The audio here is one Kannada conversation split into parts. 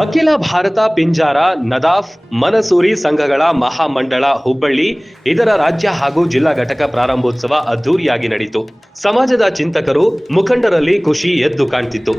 ಅಖಿಲ ಭಾರತ ಪಿಂಜಾರ, ನದಾಫ್, ಮನಸೂರಿ ಸಂಘಗಳ ಮಹಾಮಂಡಳ ಹುಬ್ಬಳ್ಳಿ, ಇದರ ರಾಜ್ಯ ಹಾಗೂ ಜಿಲ್ಲಾ ಘಟಕ ಪ್ರಾರಂಭೋತ್ಸವ ಅದ್ದೂರಿಯಾಗಿ ನಡೆಯಿತು ಸಮಾಜದ ಚಿಂತಕರು ಮುಖಂಡರಲ್ಲಿ ಖುಷಿ ಎದ್ದು ಕಾಣ್ತಿತ್ತು.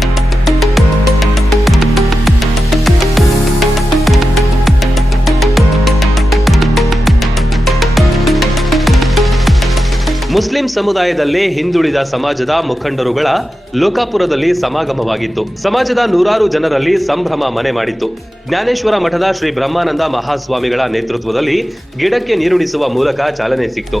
ಮುಸ್ಲಿಂ ಸಮುದಾಯದಲ್ಲಿ ಹಿಂದುಳಿದ ಸಮಾಜದ ಮುಖಂಡರುಗಳ ಲೋಕಾಪುರದಲ್ಲಿ ಸಮಾಗಮವಾಗಿತ್ತು. ಸಮಾಜದ ನೂರಾರು ಜನರಲ್ಲಿ ಸಂಭ್ರಮ ಮನೆ ಮಾಡಿತ್ತು. ಜ್ಞಾನೇಶ್ವರ ಮಠದ ಶ್ರೀ ಬ್ರಹ್ಮಾನಂದ ಮಹಾಸ್ವಾಮಿಗಳ ನೇತೃತ್ವದಲ್ಲಿ ಗಿಡಕ್ಕೆ ನೀರುಣಿಸುವ ಮೂಲಕ ಚಾಲನೆ ಸಿಕ್ತು.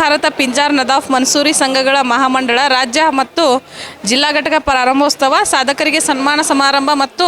ಭಾರತ ಪಿಂಜಾರ್ ನದಾಫ್ ಮನ್ಸೂರಿ ಸಂಘಗಳ ಮಹಾಮಂಡಳ ರಾಜ್ಯ ಮತ್ತು ಜಿಲ್ಲಾ ಘಟಕ ಪ್ರಾರಂಭೋತ್ಸವ ಸಾಧಕರಿಗೆ ಸನ್ಮಾನ ಸಮಾರಂಭ ಮತ್ತು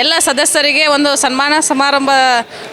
ಎಲ್ಲ ಸದಸ್ಯರಿಗೆ ಒಂದು ಸನ್ಮಾನ ಸಮಾರಂಭ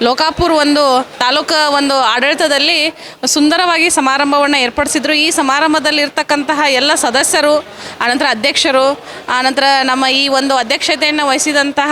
ಲೋಕಾಪುರ್ ಒಂದು ತಾಲೂಕ ಒಂದು ಆಡಳಿತದಲ್ಲಿ ಸುಂದರವಾಗಿ ಸಮಾರಂಭವನ್ನು ಏರ್ಪಡಿಸಿದ್ರು. ಈ ಸಮಾರಂಭದಲ್ಲಿ ಇರ್ತಕ್ಕಂತಹ ಎಲ್ಲ ಸದಸ್ಯರು, ಆನಂತರ ಅಧ್ಯಕ್ಷರು, ಆನಂತರ ನಮ್ಮ ಈ ಒಂದು ಅಧ್ಯಕ್ಷತೆಯನ್ನು ವಹಿಸಿದಂತಹ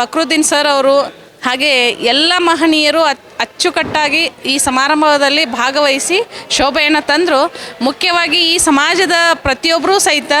ಫಕ್ರುದ್ದೀನ್ ಸರ್ ಅವರು ಹಾಗೆ ಎಲ್ಲ ಮಹನೀಯರು ಅಚ್ಚುಕಟ್ಟಾಗಿ ಈ ಸಮಾರಂಭದಲ್ಲಿ ಭಾಗವಹಿಸಿ ಶೋಭೆಯನ್ನು ತಂದರು. ಮುಖ್ಯವಾಗಿ ಈ ಸಮಾಜದ ಪ್ರತಿಯೊಬ್ಬರೂ ಸಹಿತ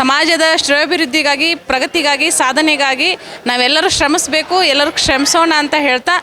ಸಮಾಜದ ಶ್ರೇಯೋಭಿವೃದ್ಧಿಗಾಗಿ, ಪ್ರಗತಿಗಾಗಿ, ಸಾಧನೆಗಾಗಿ ನಾವೆಲ್ಲರೂ ಶ್ರಮಿಸಬೇಕು, ಎಲ್ಲರೂ ಶ್ರಮಿಸೋಣ ಅಂತ ಹೇಳ್ತಾ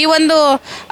ಈ ಒಂದು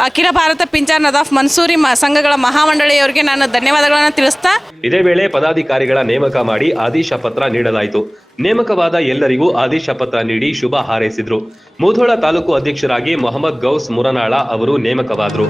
ಅಖಿಲ ಭಾರತ ಪಿಂಚಾರ್ ನದಾಫ್ ಮನ್ಸೂರಿ ಸಂಘಗಳ ಮಹಾಮಂಡಳಿಯವರಿಗೆ ನಾನು ಧನ್ಯವಾದಗಳನ್ನು ತಿಳಿಸ್ತಾ. ಇದೇ ವೇಳೆ ಪದಾಧಿಕಾರಿಗಳ ನೇಮಕ ಮಾಡಿ ಆದೇಶ ಪತ್ರ ನೀಡಲಾಯಿತು. ನೇಮಕವಾದ ಎಲ್ಲರಿಗೂ ಆದೇಶ ಪತ್ರ ನೀಡಿ ಶುಭ ಹಾರೈಸಿದ್ರು. ಮುಧೋಳ ತಾಲೂಕು ಅಧ್ಯಕ್ಷರಾಗಿ ಮೊಹಮ್ಮದ್ ಗೌಸ್ ಮುರನಾಳ ಅವರು ನೇಮಕವಾದರು.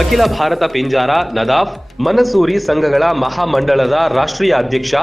ಅಖಿಲ ಭಾರತ ಪಿಂಜಾರ, ನದಾಫ್, ಮನಸೂರಿ ಸಂಘಗಳ ಮಹಾಮಂಡಳದ ರಾಷ್ಟ್ರೀಯ ಅಧ್ಯಕ್ಷ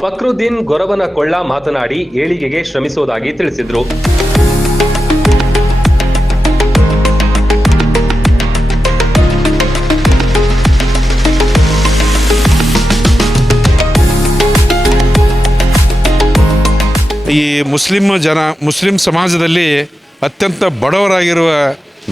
ಫಕ್ರುದ್ದೀನ್ ಗೊರವನಕೊಳ್ಳ ಮಾತನಾಡಿ ಏಳಿಗೆಗೆ ಶ್ರಮಿಸುವುದಾಗಿ ತಿಳಿಸಿದ್ರು. ಈ ಮುಸ್ಲಿಂ ಜನ, ಮುಸ್ಲಿಂ ಸಮಾಜದಲ್ಲಿ ಅತ್ಯಂತ ಬಡವರಾಗಿರುವ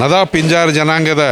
ನದಾ ಪಿಂಜಾರ್ ಜನಾಂಗದ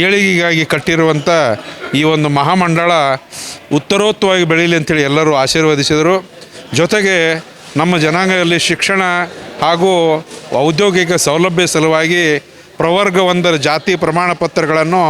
ಏಳಿಗೆಗಾಗಿ ಕಟ್ಟಿರುವಂಥ ಈ ಒಂದು ಮಹಾಮಂಡಳ ಉತ್ತರೋತ್ತವಾಗಿ ಬೆಳೀಲಿ ಅಂತೇಳಿ ಎಲ್ಲರೂ ಆಶೀರ್ವದಿಸಿದರು. ಜೊತೆಗೆ ನಮ್ಮ ಜನಾಂಗದಲ್ಲಿ ಶಿಕ್ಷಣ ಹಾಗೂ ಔದ್ಯೋಗಿಕ ಸೌಲಭ್ಯ ಸಲುವಾಗಿ ಪ್ರವರ್ಗ ಒಂದರ ಜಾತಿ ಪ್ರಮಾಣ ಪತ್ರಗಳನ್ನು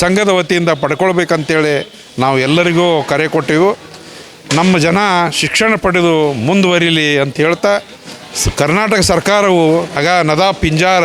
ಸಂಘದ ವತಿಯಿಂದ ಪಡ್ಕೊಳ್ಬೇಕಂತೇಳಿ ನಾವು ಎಲ್ಲರಿಗೂ ಕರೆ ಕೊಟ್ಟೆವು. ನಮ್ಮ ಜನ ಶಿಕ್ಷಣ ಪಡೆದು ಮುಂದುವರಿಲಿ ಅಂತ ಹೇಳ್ತಾ, ಕರ್ನಾಟಕ ಸರ್ಕಾರವು ಆಗ ನದಾ ಪಿಂಜಾರ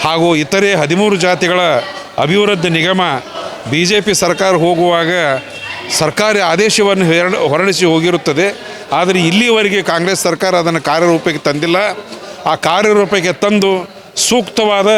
ಹಾಗೂ ಇತರೆ ಹದಿಮೂರು ಜಾತಿಗಳ ಅಭಿವೃದ್ಧಿ ನಿಗಮ ಬಿ ಜೆ ಪಿ ಸರ್ಕಾರ ಹೋಗುವಾಗ ಸರ್ಕಾರಿ ಆದೇಶವನ್ನು ಹೆರಡ, ಹೊರಡಿಸಿ ಹೋಗಿರುತ್ತದೆ. ಆದರೆ ಇಲ್ಲಿವರೆಗೆ ಕಾಂಗ್ರೆಸ್ ಸರ್ಕಾರ ಅದನ್ನು ಕಾರ್ಯರೂಪಕ್ಕೆ ತಂದಿಲ್ಲ. ಆ ಕಾರ್ಯರೂಪಕ್ಕೆ ತಂದು ಸೂಕ್ತವಾದ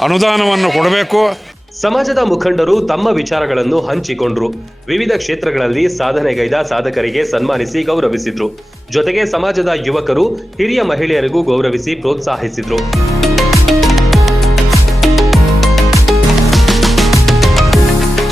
ಅನುದಾನವನ್ನು ಕೊಡಬೇಕು. ಸಮಾಜದ ಮುಖಂಡರು ತಮ್ಮ ವಿಚಾರಗಳನ್ನು ಹಂಚಿಕೊಂಡ್ರು. ವಿವಿಧ ಕ್ಷೇತ್ರಗಳಲ್ಲಿ ಸಾಧನೆಗೈದ ಸಾಧಕರಿಗೆ ಸನ್ಮಾನಿಸಿ ಗೌರವಿಸಿದ್ರು. ಜೊತೆಗೆ ಸಮಾಜದ ಯುವಕರು, ಹಿರಿಯ ಮಹಿಳೆಯರಿಗೂ ಗೌರವಿಸಿ ಪ್ರೋತ್ಸಾಹಿಸಿದ್ರು.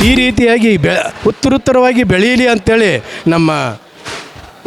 ಈ ರೀತಿಯಾಗಿ ಬೆ ಉತ್ತರೋತ್ತರವಾಗಿ ಬೆಳೆಯಲಿ ಅಂತೇಳಿ ನಮ್ಮ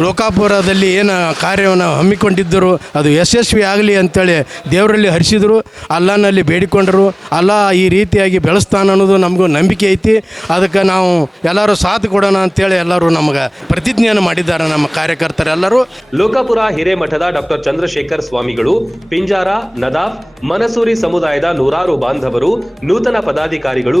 ಲೋಕಾಪುರದಲ್ಲಿ ಏನು ಕಾರ್ಯವನ್ನು ಹಮ್ಮಿಕೊಂಡಿದ್ದರು, ಅದು ಯಶಸ್ವಿ ಆಗಲಿ ಅಂತೇಳಿ ದೇವರಲ್ಲಿ ಹರಿಸಿದರು, ಅಲ್ಲನಲ್ಲಿ ಬೇಡಿಕೊಂಡರು. ಅಲ್ಲ, ಈ ರೀತಿಯಾಗಿ ಬೆಳೆಸ್ತಾನ ಅನ್ನೋದು ನಮಗೂ ನಂಬಿಕೆ ಐತಿ. ಅದಕ್ಕೆ ನಾವು ಎಲ್ಲರೂ ಸಾಥ್ ಕೊಡೋಣ ಅಂತೇಳಿ ಎಲ್ಲರೂ ನಮಗೆ ಪ್ರತಿಜ್ಞೆಯನ್ನು ಮಾಡಿದ್ದಾರೆ ನಮ್ಮ ಕಾರ್ಯಕರ್ತರೆಲ್ಲರೂ ಲೋಕಾಪುರ ಹಿರೇಮಠದ ಡಾಕ್ಟರ್ ಚಂದ್ರಶೇಖರ್ ಸ್ವಾಮಿಗಳು, ಪಿಂಜಾರ, ನದಾಫ್, ಮನಸೂರಿ ಸಮುದಾಯದ ನೂರಾರು ಬಾಂಧವರು, ನೂತನ ಪದಾಧಿಕಾರಿಗಳು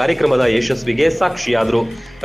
ಕಾರ್ಯಕ್ರಮದ ಯಶಸ್ವಿಗೆ ಸಾಕ್ಷಿಯಾದರು.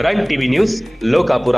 Run TV news, Lokapur.